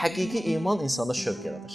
həqiqi iman insanda şövq yaradır.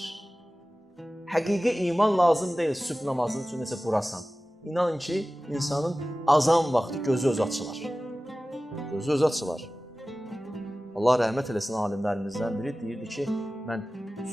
Həqiqi iman lazım deyil sübh namazının üçün necə burasan. İnanın ki, insanın azan vaxtı gözü öz açılar. Gözü öz açılar. Allah rəhmət eləsin alimlərimizdən biri deyirdi ki, mən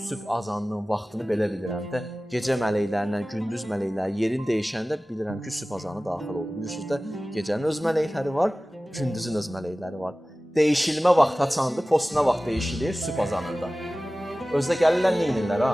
sübh azanının vaxtını belə bilirəm də, gecə mələklərindən gündüz mələkləri yerin dəyişəndə bilirəm ki, sübh azanı daxil oldu. Bilirsiniz də, gecənin öz mələkləri var, gündüzün öz mələkləri var. Dəyişilmə vaxtı açandı, postuna vaxt dəyişilir sübh azanında. Özdə gəlirlər nə edirlər ha?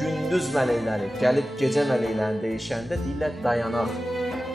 Gündüz mələkləri gəlib gecə mələklərini dəyişəndə deyirlər dayanaq.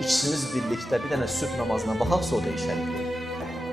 İkisimiz birlikdə bir dənə sübh namazına baxaq, sonra dəyişərik.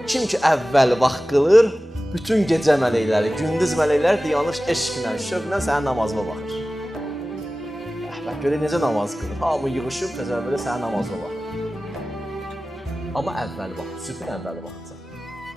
Kim ki əvvəl vaxt qılır, bütün gecə mələkləri, gündüz mələkləri dayanır eşqlə, şövqlə sənin namazına baxır. Əhvəl görə necə namaz qılır? Hamı yığılıb təzəvvürlə sənin namazına baxır. Amma əvvəl vaxt, sübhün əvvəl vaxtı.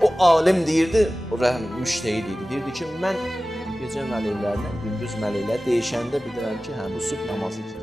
O alim deyirdi, o rəhm müştəhid idi. Deyirdi ki, mən gecə mələklərindən gündüz mələkləri dəyişəndə bilirəm ki, hə bu sübh namazıdır.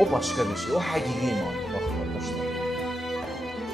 O başqa bir şey, o həqiqi imandır, bax qardaşlar.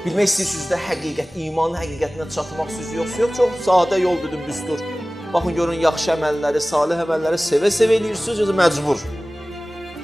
Bilmək istəyirsiniz də həqiqət, imanın həqiqətinə çatmaq siz yoxsa yox, çox sadə yol dedim düstur. Baxın görün yaxşı əməlləri, salih əməlləri sevə-sevə eləyirsiniz, yoxsa məcbur.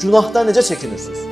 Günahdan necə çəkinirsiniz?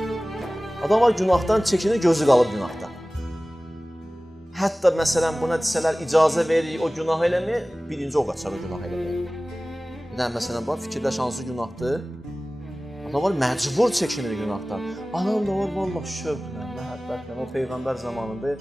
Adam var günahdan çəkinir, gözü qalıb günahda. Hətta məsələn buna desələr icazə veririk o günah eləməyə, birinci o qaçar o günah eləməyə. Dənə məsələn bax fikirləş hansı günahdır? Adam var məcbur çəkinir günahdan. Adam da var vallah şövqlə, məhəbbətlə. O peyğəmbər zamanında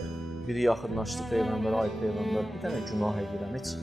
biri yaxınlaşdı peyğəmbərə, ay peyğəmbər, bir dənə günah edirəm, heç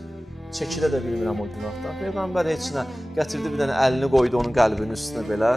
çəkilə də bilmirəm o günahdan. Peyğəmbər heç nə gətirdi bir dənə əlini qoydu onun qəlbinin üstünə belə.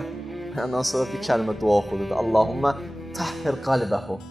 Ondan sonra bir kəlmə dua oxudu. Allahumma tahhir qalbəhu.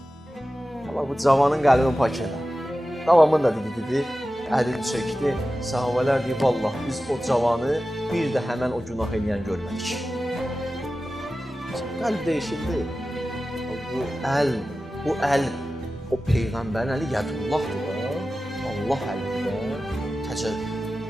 Allah bu cavanın qəlbini pak elə. Davamını da dedi, dedi, əlini çəkdi. Sahabələr deyir, vallah biz o cavanı bir də həmən o günah eləyən görmədik. Qəlb dəyişildi. Bu əl, bu əl o peyğəmbərin əli yadullahdır da. Allah əlidir. Təcə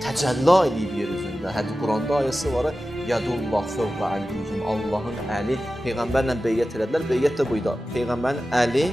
təcəllə eləyib yer üzündə. Hətta Quranda ayəsi var. Yadullah fəvqə əydihim. Allahın əli peyğəmbərlə beyyət elədilər. Beyyət də buydu. Peyğəmbərin əli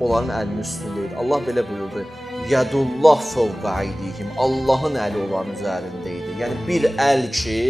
onların əlinin üstündə idi. Allah belə buyurdu. Yadullah fəvqə əydihim. Allahın əli onların üzərində idi. Yəni bir əl ki,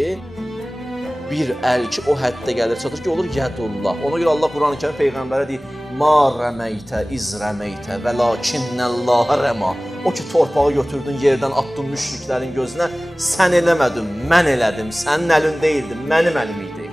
bir əl ki o həddə gəlir çatır ki olur yədullah. Ona görə Allah Quran-ı peyğəmbərə deyir: "Ma rəmeytə iz rəmeytə vəlakinnəllaha rəma." O ki torpağı götürdün, yerdən atdın müşriklərin gözünə, sən eləmədin, mən elədim. Sənin əlin deyildi, mənim əlim idi.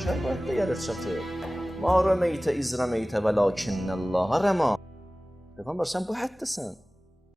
Şəhadətdə gəlir çatır. Ma rəmeytə iz rəmeytə vəlakinnəllaha rəma. Peyğəmbər sən bu həddəsən.